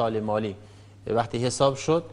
سال مالی. وقتی حساب شد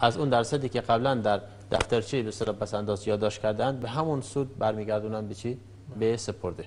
از اون درصدی که قبلا در دفترچه به صورت پس انداز یادداشت کردن به همون سود برمیگردونن به چی؟ به سپرده.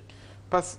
پس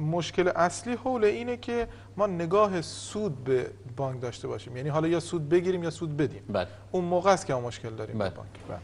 مشکل اصلی حول اینه که ما نگاه سود به بانک داشته باشیم. یعنی حالا یا سود بگیریم یا سود بدیم. بله. اون موقع است که ما مشکل داریم بله. با بانک. بله.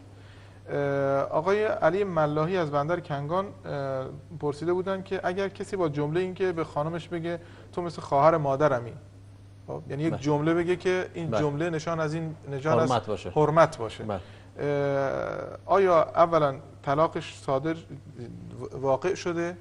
آقای علی ملاحی از بندر کنگان پرسیده بودن که اگر کسی با جمله این که به خانمش بگه تو مثل خواهر مادرمی یعنی یک بله. جمله بگه که این بله. جمله نشان از این نشان از حرمت باشه حرمت باشه بله. آیا اولا طلاقش صادر واقع شده.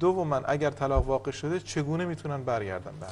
دوما اگر طلاق واقع شده چگونه می‌تونن برگردن به؟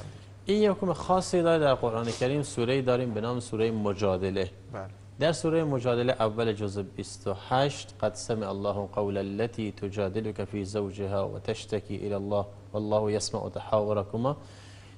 این حکم خاصی داره در قرآن کریم سوره داریم به نام سوره مجادله بله در سوره مجادله اول جزء 28 قد سمع الله قول التي تجادلك في زوجها وتشتكي الى الله والله يسمع تحاوركما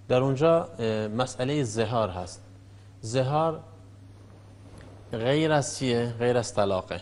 در اونجا مسئله زهار هست. زهار غیر از چیه؟ غیر از طلاقه.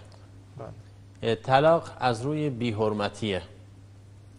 بله. طلاق از روی بی‌حرمتیه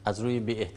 از روی بی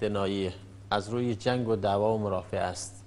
از روی جنگ و دعوا و مرافع است.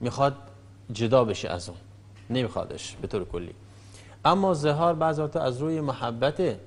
می‌خواد جدا بشه از اون. نمیخوادش به طور کلی. اما زهار بعض از روی محبته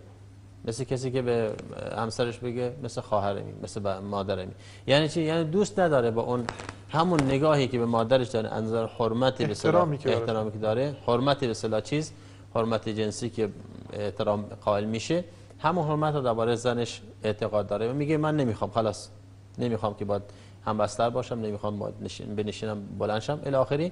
مثل کسی که به همسرش بگه مثل خواهرمی مثل مادرمی. یعنی چی؟ یعنی دوست نداره با اون همون نگاهی که به مادرش داره از نظر حرمتی به احترامی که داره. احترامی که داره. حرمتی به اصطلاح چیز؟ حرمت جنسی که احترام قائل میشه. همون حرمت رو درباره زنش اعتقاد داره و میگه من نمی‌خوام خلاص نمی‌خوام که باید هم بستر باشم نمی‌خوام باید نشین بنشینم بلند شم. الی آخری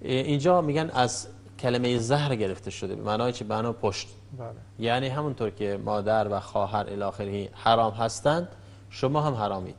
اینجا میگن از کلمه زهر گرفته شده به معنای چی؟ به معنای پشت. بله. یعنی همونطور که مادر و خواهر الی حرام هستند شما هم حرامید.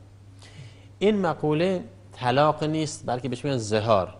این مقوله طلاق نیست بلکه بهش میگن زهار.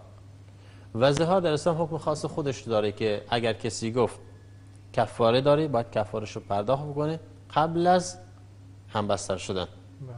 و زهار در اسلام حکم خاص خودش داره که اگر کسی گفت کفاره داره باید کفارش رو پرداخت بکنه قبل از همبستر شدن. بله.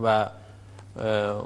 و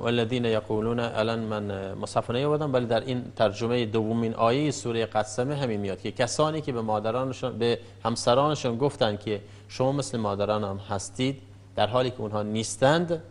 والذین یقولون الان من مصحف نیاوردم ولی در این ترجمه دومین آیه سوره قسمه همین میاد که کسانی که به مادرانشون به همسرانشون گفتن که شما مثل مادران هم هستید در حالی که اونها نیستند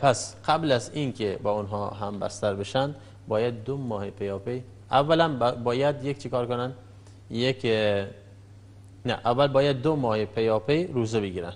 پس قبل از اینکه با اونها هم بستر بشن باید دو ماه پیاپی اولا با- باید یک چیکار کنن؟ یک نه اول باید دو ماه پیاپی روزه بگیرن.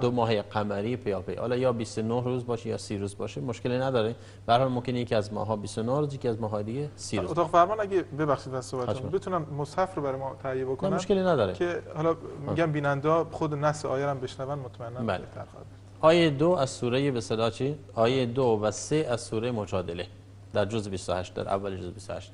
دو ماه قمری پیاپی حالا یا 29 روز باشه یا 30 روز باشه مشکلی نداره به هر ممکنه یکی از ماها 29 روز یکی از ماهای دیگه 30 روز اتاق فرمان اگه ببخشید از صحبتتون. بتونم مصحف رو برای ما تهیه نه بکنم مشکلی نداره که حالا میگم بیننده خود نص آیه هم بشنون مطمئنا بله. بهتر خواهد. آیه دو از سوره به صدا چی؟ آیه دو و سه از سوره مجادله در جز 28 در اول جز 28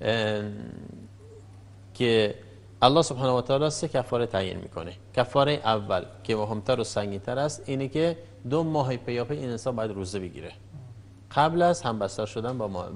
ام، که الله سبحانه و تعالی سه کفاره تعیین می‌کنه. کفاره اول که مهمتر و سنگینتر است اینه که دو ماه پیاپی این انسان باید روزه بگیره. قبل از همبستر شدن با,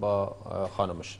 با خانمش.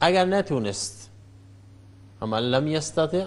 اگر نتونست اما لم یستطع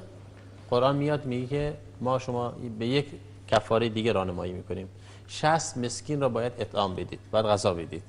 قرآن میاد میگه که ما شما به یک کفاره دیگه راهنمایی می‌کنیم. 60 مسکین را باید اطعام بدید باید غذا بدید.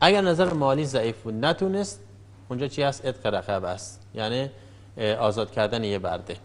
اگر نظر مالی ضعیف بود نتونست اونجا چی هست؟ اتق رقب است. یعنی آزاد کردن یه برده.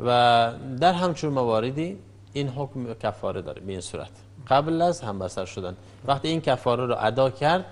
و در همچون مواردی این حکم کفاره داره به این صورت. قبل از همبستر شدن. وقتی این کفاره رو ادا کرد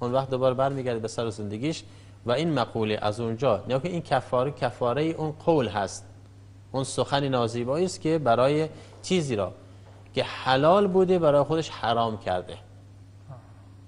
اون وقت دوباره برمیگرده به سر زندگیش و این مقوله از اونجا نه که این کفاره کفاره اون قول هست. اون سخن نازیبایی است که برای چیزی را که حلال بوده برای خودش حرام کرده.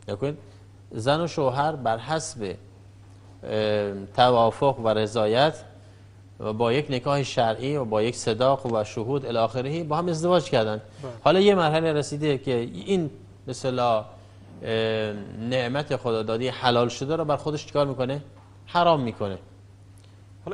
نکنید؟ زن و شوهر بر حسب توافق و رضایت و با یک نکاح شرعی و با یک صداق و شهود الاخره با هم ازدواج کردن. حالا یه مرحله رسیده که این مثلا نعمت خدادادی حلال شده رو بر خودش چیکار می‌کنه؟ حرام می‌کنه.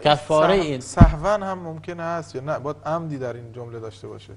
کفاره این این- سهوا هم ممکنه هست یا نه؟ باید عمدی در این جمله داشته باشه.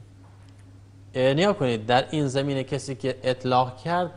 نیا کنید در این زمینه کسی که اطلاق کرد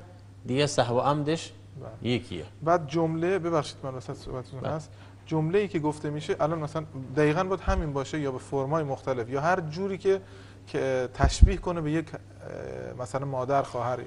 دیگه سهو عمدش بله. یکیه. بعد جمله ببخشید من وسط صحبتتون بله. هست جمله ای که گفته میشه الان مثلا دقیقا باید همین باشه یا به فرمای مختلف یا هر جوری که که تشبیه کنه به یک مثلا مادر خواهری.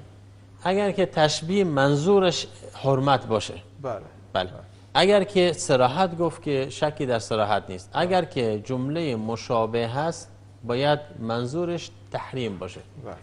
اگر که تشبیه منظورش حرمت باشه. بله. بله. اگر که سراحت گفت که شکی در سراحت نیست. اگر که جمله مشابه هست باید منظورش تحریم باشه. بله.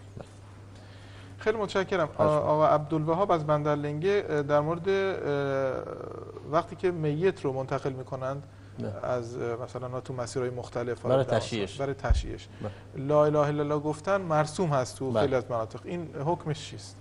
خیلی متشکرم. آقا عبدالوهاب از بندرلنگه در مورد وقتی که میت رو منتقل می‌کنند نه. از مثلا تو مسیرهای مختلف برای تشییعش. برای تشییعش لا اله الا الله گفتن مرسوم هست تو بله. خیلی از مناطق این حکمش چیست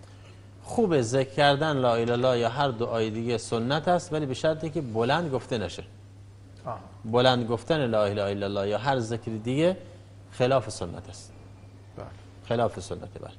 خوب ذکر کردن لا اله الا یا هر دعای دیگه سنت است ولی به شرطی که بلند گفته نشه آها. بلند گفتن لا اله الا الله یا هر ذکر دیگه خلاف سنت است بله. خلاف سنت بله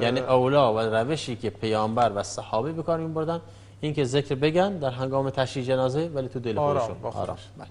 یعنی اولا و روشی که پیامبر و صحابه به کار می‌بردن این که ذکر بگن در هنگام تشییع جنازه ولی تو دل آرام، خودشون. آرام. بله.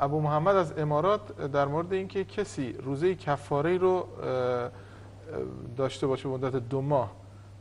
ابو محمد از امارات در مورد اینکه کسی روزه کفاره رو داشته باشه مدت دو ماه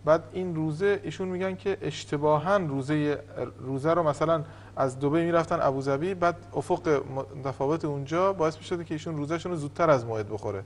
بعد این روزه ایشون میگن که اشتباها روزه روزه رو مثلا از دبی می‌رفتن ابوظبی بعد افق متفاوت اونجا باعث می‌شده که ایشون روزهشون رو زودتر از موعد بخوره.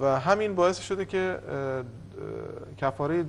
و همین باعث شده که کفاره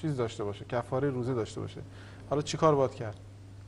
چیز داشته باشه کفاره روزه داشته باشه. حالا چیکار باید کرد؟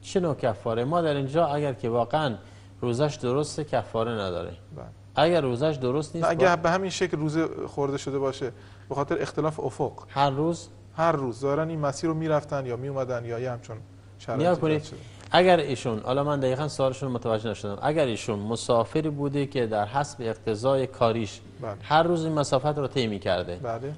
چه نوع کفاره؟ ما در اینجا اگر که واقعا روزش درسته کفاره نداره. بله. اگر روزش درست نیست با به همین شکل روزه خورده شده باشه به خاطر اختلاف افق. هر روز؟ هر روز. ظاهرا این مسیر رو می‌رفتن یا میومدن یا یه همچون شرایطی کنید. اگر ایشون حالا من دقیقا سوالشون رو متوجه نشدم. اگر ایشون مسافری بوده که در حسب اقتضای کاریش بله. هر روز این مسافت رو طی کرده بله.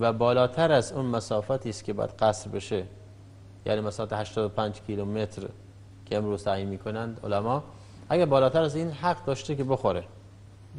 و بالاتر از اون مسافتی است که باید قصر بشه یعنی مسافت 85 کیلومتر که امروز تعیین می‌کنند علما اگر بالاتر از این حق داشته که بخوره.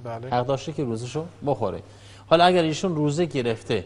بله. حق داشته که روزشو بخوره. حالا اگر ایشون روزه گرفته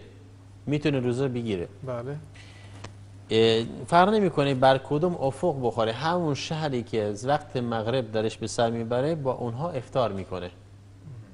می‌تونه روزه بگیره. بله. فرق نمی‌کنه بر کدوم افق بخوره همون شهری که از وقت مغرب درش به سر می‌بره با اونها افطار می‌کنه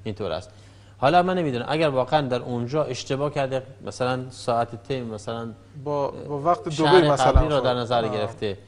اینطور است حالا من نمی‌دونم اگر واقعا در اونجا اشتباه کرده مثلا ساعت تیم مثلا با, با وقت دبی مثلا را خب. در نظر آه. گرفته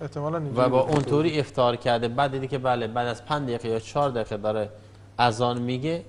و با. اونطوری افطار کرده بعد دیدی که بله بعد از 5 دقیقه یا 4 دقیقه داره اذان میگه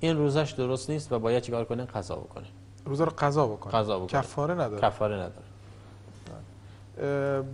این روزش درست نیست و باید چیکار کنه قضا بکنه روزه رو قضا بکنه قضا بکنه. کفاره نداره کفاره نداره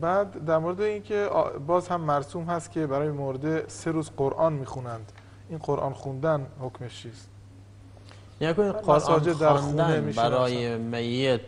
بعد در مورد اینکه باز هم مرسوم هست که برای مرده سه روز قرآن می‌خونند. این قرآن خوندن حکمش چیست؟ کنید قرآن در می‌شناسن. برای میت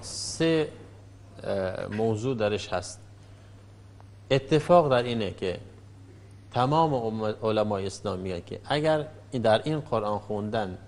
سه موضوع درش هست. اتفاق در اینه که تمام ام- علمای اسلام میگن که اگر در این قرآن خوندن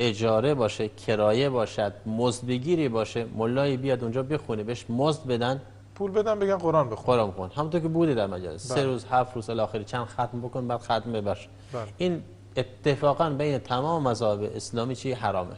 اجاره باشه کرایه باشد مزد بگیری باشه ملایی بیاد اونجا بخونه بهش مزد بدن. پول بدن بگن قرآن بخون. قرآن خون همونطور که بوده در مجلس. بله. سه روز هفت روز الاخری چند ختم بکن بعد ختم ببر بله. این اتفاقا بین تمام مذاهب اسلامی چی؟ حرامه.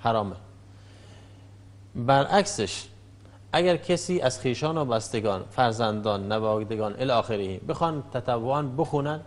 حرامه. برعکسش اگر کسی از خیشان و بستگان فرزندان نوادگان الی آخره بخوان تطوعا بخونن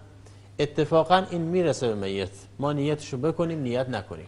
اتفاقا این می‌رسه به میت. ما نیتشو بکنیم نیت نکنیم.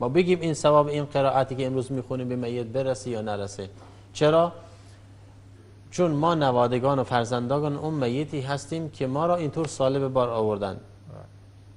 ما بگیم این ثواب این قرائتی که امروز می‌خونیم به میت برسه یا نرسه. چرا؟ چون ما نوادگان و فرزندان اون میتی هستیم که ما را اینطور ساله به بار آوردن.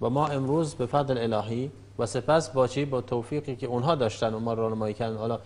و ما امروز به فضل الهی و سپس با چی؟ با توفیقی که اونها داشتن و ما راهنمایی کردن. حالا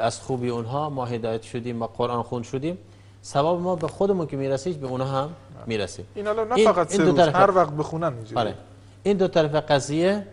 از خوبی اونها ما هدایت شدیم ما قرآن خون شدیم. ثواب ما به خودمون که می‌رسید به اونها هم می‌رسید این حالا نه فقط این سه روز هر وقت بخونن اینجوری. آره. این دو طرف قضیه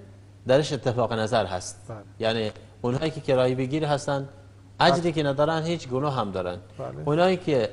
درش اتفاق نظر هست. بله. یعنی اونهایی که کرایه بگیر هستن اجری که ندارن هیچ گناه هم دارن. بله. اونایی که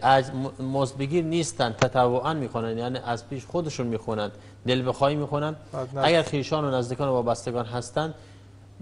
مزد بگیر نیستن تطوعا می‌خونن یعنی از پیش خودشون می‌خونن دل بخواهی می‌خونن. نزد- اگر خیشان و نزدیکان و وابستگان هستن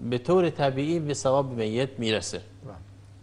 به طور طبیعی به ثواب میت می‌رسه. بله.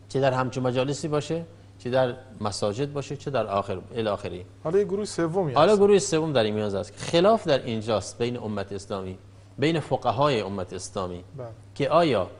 چه در همچون مجالسی باشه چه در مساجد باشه چه در آخر الاخری حالا گروه سومی حالا گروه سوم در این میانز است. خلاف در اینجاست بین امت اسلامی بین فقهای امت اسلامی بله. که آیا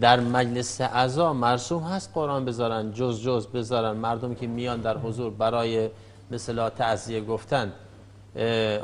در مجلس اعضا مرسوم هست قرآن بذارن جز جز بذارن؟ مردم که میان در حضور برای مثلا تعذیه گفتن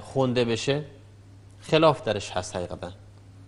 خونده بشه؟ خلاف درش هست حقیقتا.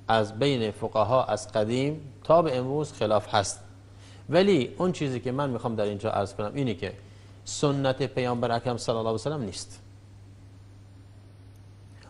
از بین فقها از قدیم تا به امروز خلاف هست. ولی اون چیزی که من می‌خوام در اینجا عرض کنم اینه که سنت پیامبر اکرم صلی الله علیه و سلم نیست.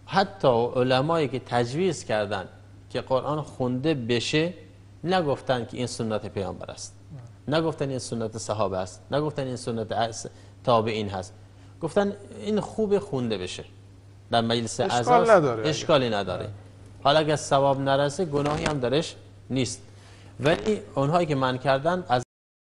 حتی علمایی که تجویز کردن که قرآن خونده بشه نگفتن که این سنت پیامبر است. نگفتن این سنت صحابه است. نگفتن این سنت تابعین هست. گفتن این خوب خونده بشه. در مجلس اشکال نداره. اشکالی نداره. حالا اگر ثواب نرسه گناهی هم درش نیست. ولی اونهایی که من کردن از